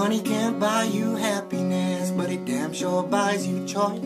Money can't buy you happiness, but it damn sure buys you choice.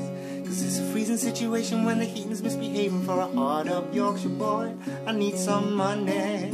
Cause it's a freezing situation when the heating's misbehaving for a hard up Yorkshire boy. I need some money.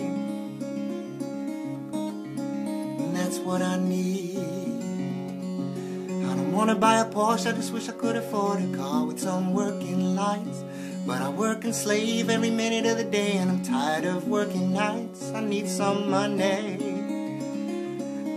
And that's what I need. I don't wanna buy a Porsche, I just wish I could afford a car with some working lights. But I work and slave every minute of the day, and I'm tired of working nights. I need some money.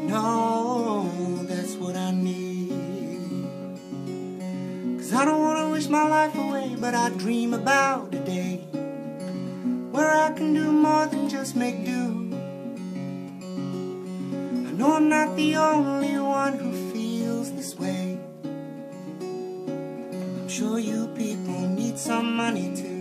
No, that's what I need. Cause I don't wanna wish my life away, but I dream about a day where I can do more than just make do. I know I'm not the only one who feels this way. I'm sure you people need some money too.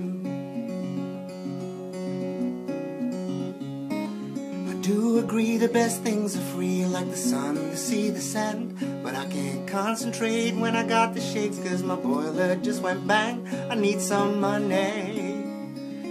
The best things are free, like the sun, the sea, the sand. But I can't concentrate when I got the shakes, cause my boiler just went bang. I need some money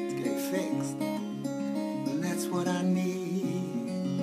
to get it fixed, and that's what I need.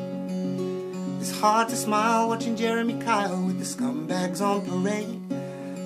It's hard to smile watching Jeremy Kyle with the scumbags on parade.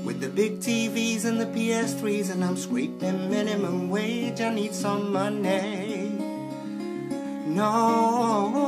With the big TVs and the PS3s, and I'm scraping minimum wage. I need some money. Knows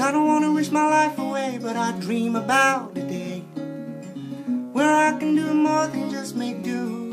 Cause I don't wanna wish my life away, but I dream about a day where I can do more than just make do.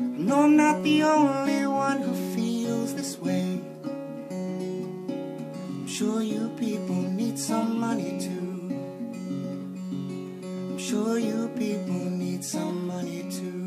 I know I'm not the only one who feels this way. I'm sure you people need some money too. I'm sure you people need some money too.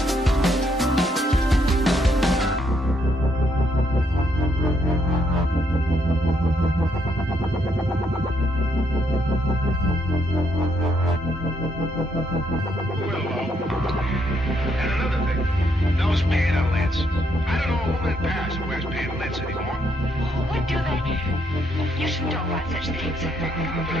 why such things have been I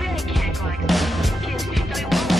really can't go like this. Kids, they won't.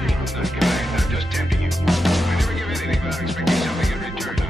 I'm not kind. I'm just tempting you. I never give anything without expecting something in return.